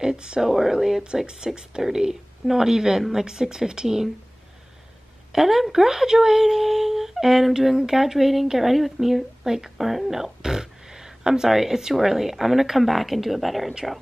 It's so early. It's like 6.30. Not even, like 6.15. And I'm graduating. And I'm doing graduating. Get ready with me. Like, or no. I'm sorry. It's too early. I'm going to come back and do a better intro.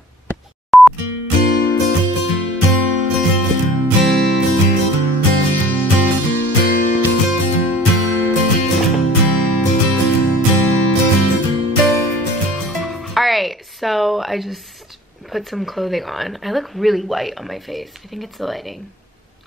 Alright, so I just put some clothing on. I look really white on my face. I think it's the lighting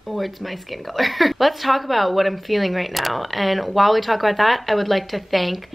or it's my skin color. Let's talk about what I'm feeling right now. And while we talk about that, I would like to thank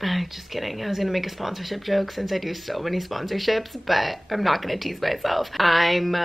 uh, just kidding. I was gonna make a sponsorship joke since I do so many sponsorships, but I'm not gonna tease myself. I'm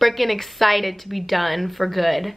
freaking excited to be done for good.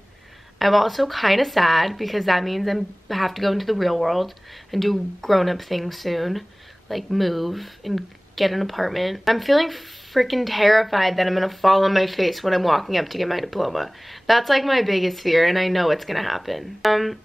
I'm also kind of sad because that means I'm, I have to go into the real world and do grown-up things soon like move and get an apartment. I'm feeling freaking terrified that I'm gonna fall on my face when I'm walking up to get my diploma. That's like my biggest fear and I know it's gonna happen. Um,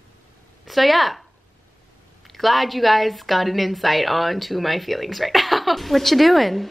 so yeah, glad you guys got an insight onto my feelings right now. what you doing?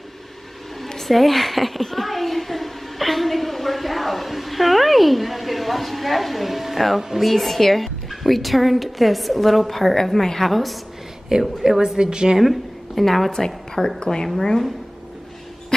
Say hi. Hi, I'm gonna go work out. Hi. And I'm gonna watch you graduate. Oh, Lee's here. We turned this little part of my house. It, it was the gym and now it's like part glam room.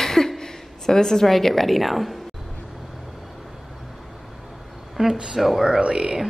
so this is where I get ready now. It's so early.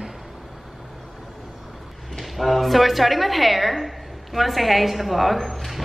Um, So we're starting with hair. You wanna say hey to the vlog?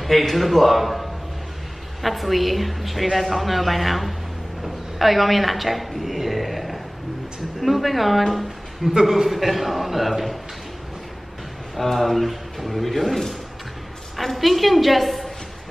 hey, to the blog. That's Lee. I'm sure you guys all know by now. Oh, you want me in that chair? Yeah. Moving on. Moving on up. Um, what are we doing? I'm thinking just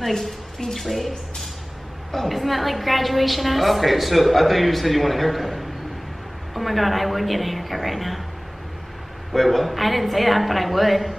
like beach waves. Oh. Isn't that like graduation esque? Okay, so I thought you said you want a haircut. Oh my god, I would get a haircut right now. Wait, what? I didn't say that, but I would.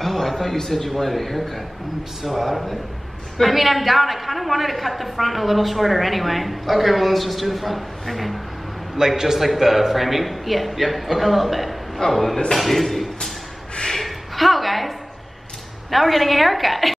Oh, I thought you said you wanted a haircut. I'm so out of it. I mean, I'm down. I kind of wanted to cut the front a little shorter anyway. Okay, well let's just do the front. Okay. Like just like the framing. Yeah. Yeah. Okay. A little bit. Oh, well then this is easy. Wow, guys. Now we're getting a haircut.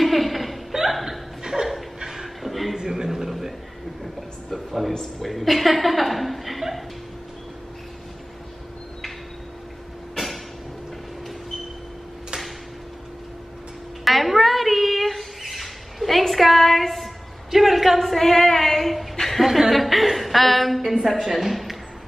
Let me zoom in a little bit. That's the funniest wave. I'm ready. Thanks, guys. Do you want to come say hey? um, Inception.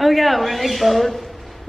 oh yeah, we're like both,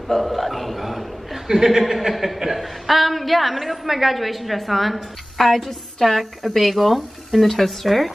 both oh lucky. god. Um, yeah, I'm gonna go put my graduation dress on. I just stuck a bagel in the toaster.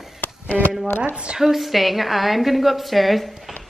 And while that's toasting, I'm gonna go upstairs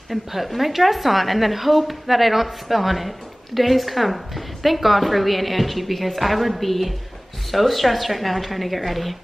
and put my dress on and then hope that I don't spill on it. The day's come. Thank God for Lee and Angie because I would be so stressed right now trying to get ready.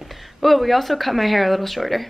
Oh, we also cut my hair a little shorter.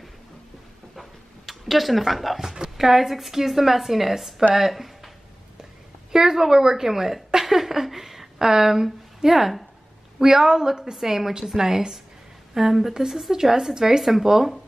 Just in the front though. Guys, excuse the messiness, but here's what we're working with. um, yeah, we all look the same, which is nice. Um, but this is the dress, it's very simple.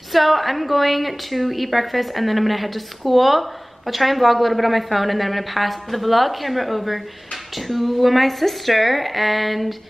So I'm going to eat breakfast and then I'm gonna head to school. I'll try and vlog a little bit on my phone and then I'm gonna pass the vlog camera over to my sister and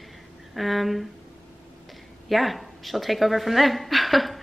um, yeah, she'll take over from there.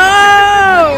Oh!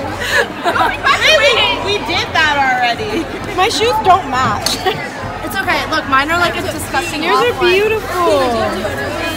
we, we did that already. My shoes don't match. It's okay. Look, mine are like it's disgusting. Yours are beautiful.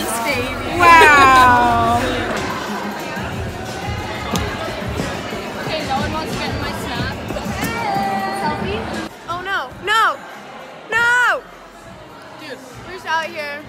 out here.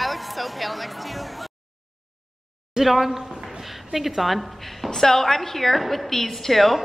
I look so pale next to you. Is it on? I think it's on. So I'm here with these two.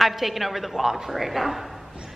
I've taken over the vlog for right now.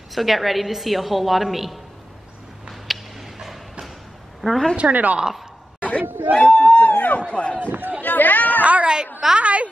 So get ready to see a whole lot of me. I don't know how to turn it off. Yeah. All right, bye.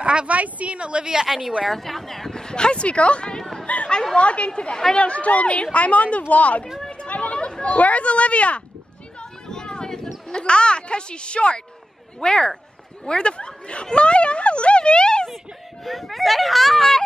Have I seen Olivia anywhere? Down there. Hi, sweet girl. I'm vlogging today. I know, she told me. I'm on the vlog. Where's Olivia? Ah, cause she's short. Where? Where the? f- Maya, Livy! Say hi.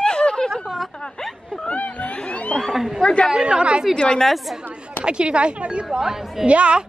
We're definitely not supposed to be doing this. Hi, cutie pie. Have you vlogged? Yeah.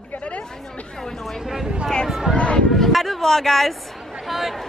Head of the vlog, guys.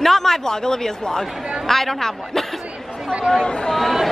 Not my vlog, Olivia's vlog. I don't have one.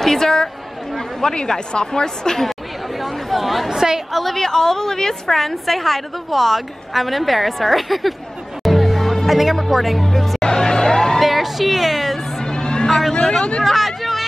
These are, what are you guys, sophomores? Say, Olivia, all of Olivia's friends, say hi to the vlog. I'm gonna embarrass her. I think I'm recording. Oopsie. There she is, our little graduate.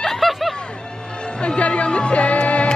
I'm getting on the chair.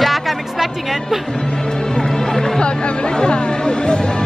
Jack, I'm expecting it. Fuck, I'm gonna cry.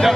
There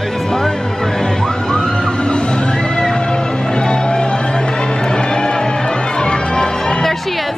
she is.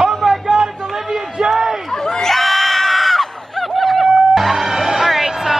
Oh my god, it's Olivia Jade! All right, so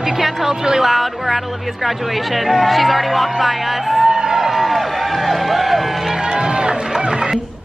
if you can't tell, it's really loud. We're at Olivia's graduation. She's already walked by us.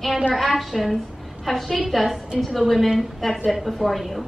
and our actions have shaped us into the women that sit before you.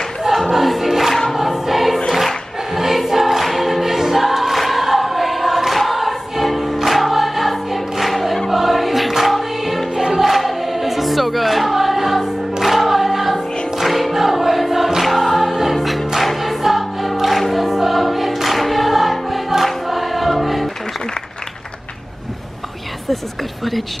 This is good footage.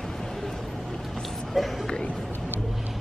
Great.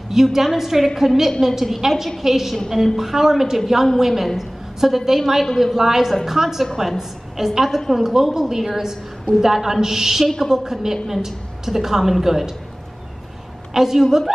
You demonstrate a commitment to the education and empowerment of young women so that they might live lives of consequence as ethical and global leaders with that unshakable commitment to the common good. As you look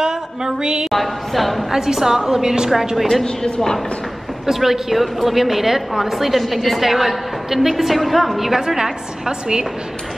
Georgia Marie. So, as you saw, Olivia just graduated. She just walked. It was really cute. Olivia made it. Honestly, didn't think this day would didn't think this day would come. You guys are next. How sweet.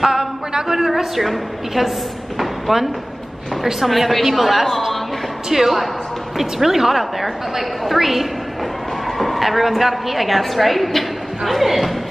Um, we're now going to the restroom because one, there's so many other people left. Two, it's really hot out there. But like Three, everyone's got to pee, I guess, right?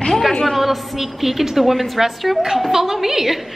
Hey. You guys want a little sneak peek into the women's restroom? Come follow me.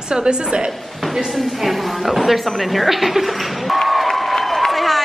So this is it. There's some tampons. Oh, there's someone in here. Say hi.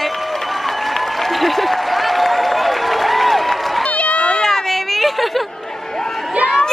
oh yeah, baby. yeah,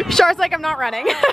Olivia. Char's like, I'm not running. you did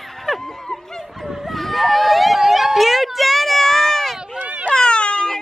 it! Ah.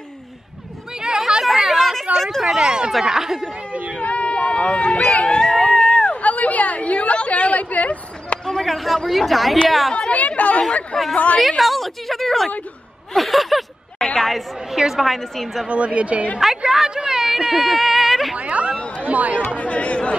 Sorry, you wanna skip the It's okay. Olivia, you look there like this. Oh my god, how were you dying? Yeah. Me and Bella were crying. Me and Bella looked at each other. We were like, oh Alright guys. Here's behind the scenes of Olivia Jade. I graduated! Maya? Maya.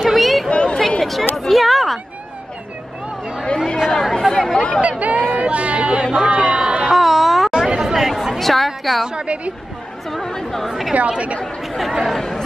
Can we take pictures? Yeah. Aww. Char, go. Sure, baby. Here, I'll take it.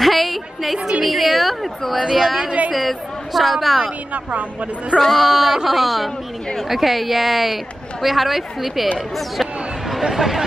Hey, nice to meet you. It's Olivia. This is Charlotte I mean, not prom. What is this? Prom. Graduation, meet and greet. Okay, yay. Wait, how do I flip it?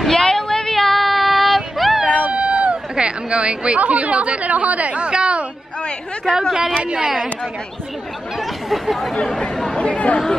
Yay, Olivia! Okay, I'm going. Wait, can you hold it? I'll hold it. Oh. Go. Oh wait, who's Go get in there.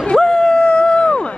Woo!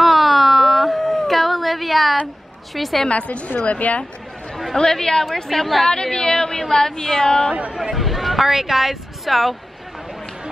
Aww. Go, Olivia. Should we say a message to Olivia? Olivia, we're so proud of you. We love you. All right, guys. So,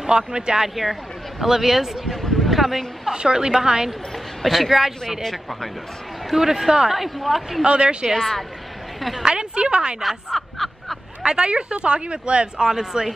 walking with Dad here. Olivia's coming shortly behind, but she graduated. Check behind us. Who would have thought? I'm walking. Oh, there she is. I didn't see you behind us. I thought you were still talking with Livs, honestly.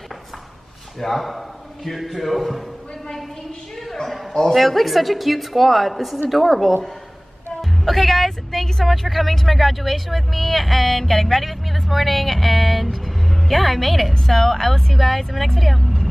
Yeah. Cute too. With my pink shoes also They look like such a cute squad. This is adorable. Okay guys, thank you so much for coming to my graduation with me and getting ready with me this morning and yeah, I made it. So I will see you guys in my next video.